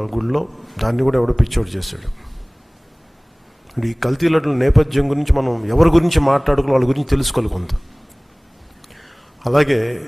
గుడిలో దాన్ని కూడా ఎవడో పిచ్చోడు చేశాడు. అంటే ఈ కల్తీ లడ్డుల నేపథ్యం గురించి మనం ఎవరి గురించి మాట్లాడుకోవాలి వాళ్ళ గురించి తెలుసుకోవాలి కొంత. అలాగే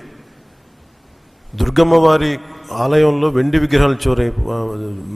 దుర్గమ్మవారి ఆలయంలో వెండి విగ్రహాలు చోరై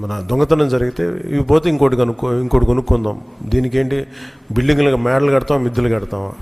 మన దొంగతనం జరిగితే ఇవి పోతే ఇంకోటి కనుక్కో ఇంకోటి కొనుక్కుందాం. దీనికి ఏంటి? బిల్డింగ్లు మేడలు కడతాం మిద్దులు కడతామా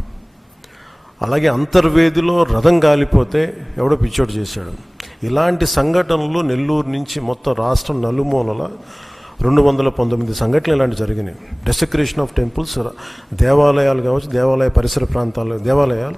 అలాగే అంతర్వేదిలో రథం కాలిపోతే ఎవడో పిచ్చోడు చేశాడు. ఇలాంటి సంఘటనలు నెల్లూరు నుంచి మొత్తం రాష్ట్రం నలుమూలల రెండు వందల పంతొమ్మిది సంఘటనలు ఇలాంటి జరిగినాయి. డెసక్రేషన్ ఆఫ్ టెంపుల్స్ దేవాలయాలు కావచ్చు దేవాలయ పరిసర ప్రాంతాలు దేవాలయాలు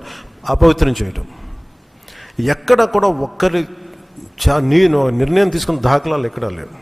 అపవిత్రం చేయటం. ఎక్కడ కూడా ఒక్కరి చా నేను నిర్ణయం తీసుకున్న దాఖలాలు ఎక్కడా లేవు.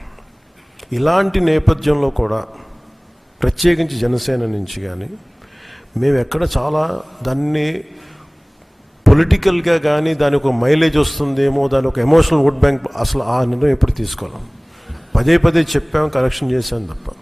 ఇలాంటి నేపథ్యంలో కూడా ప్రత్యేకించి జనసేన నుంచి కానీ మేము ఎక్కడ చాలా దాన్ని పొలిటికల్గా కానీ దాని ఒక మైలేజ్ వస్తుందేమో దాని ఒక ఎమోషనల్ ఓట్ బ్యాంక్ అసలు ఆ నిర్ణయం ఎప్పుడు తీసుకోలేం. పదే పదే చెప్పాం కరెక్షన్ చేశాం తప్ప.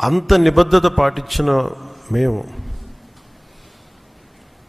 అంత నిబద్ధత పాటించిన మేము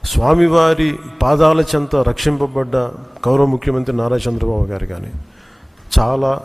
స్వామివారి పాదాల చెంత రక్షింపబడ్డ గౌరవ ముఖ్యమంత్రి నారా చంద్రబాబు గారు కానీ చాలా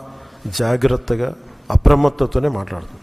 జాగ్రత్తగా అప్రమత్తతోనే మాట్లాడతాం.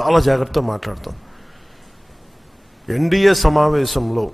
చాలా జాగ్రత్తగా మాట్లాడతాం. ఎన్డీఏ సమావేశంలో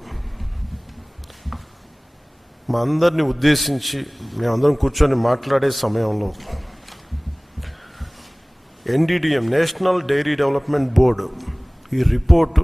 మా అందరిని ఉద్దేశించి మేమందరం కూర్చొని మాట్లాడే సమయంలో NDDM national dairy development board ఈ రిపోర్టు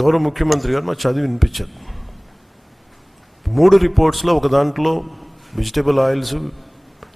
గౌరవ ముఖ్యమంత్రి గారు మాకు చదివి వినిపించారు. మూడు రిపోర్ట్స్లో ఒక దాంట్లో వెజిటేబుల్ ఆయిల్స్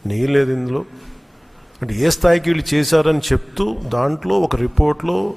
నెయ్యి లేదు ఇందులో? అంటే ఏ స్థాయికి వీళ్ళు చేశారని చెప్తూ దాంట్లో ఒక రిపోర్ట్లో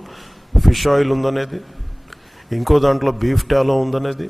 ఫిష్ ఆయిల్ ఉందనేది ఇంకో దాంట్లో బీఫ్ టాలో ఉందనేది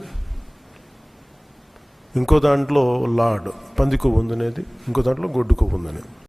ఇంకో దాంట్లో లాడ్ పంది కొవ్వు ఉందనేది ఇంకో దాంట్లో గొడ్డు కొవ్వు ఉందనేది.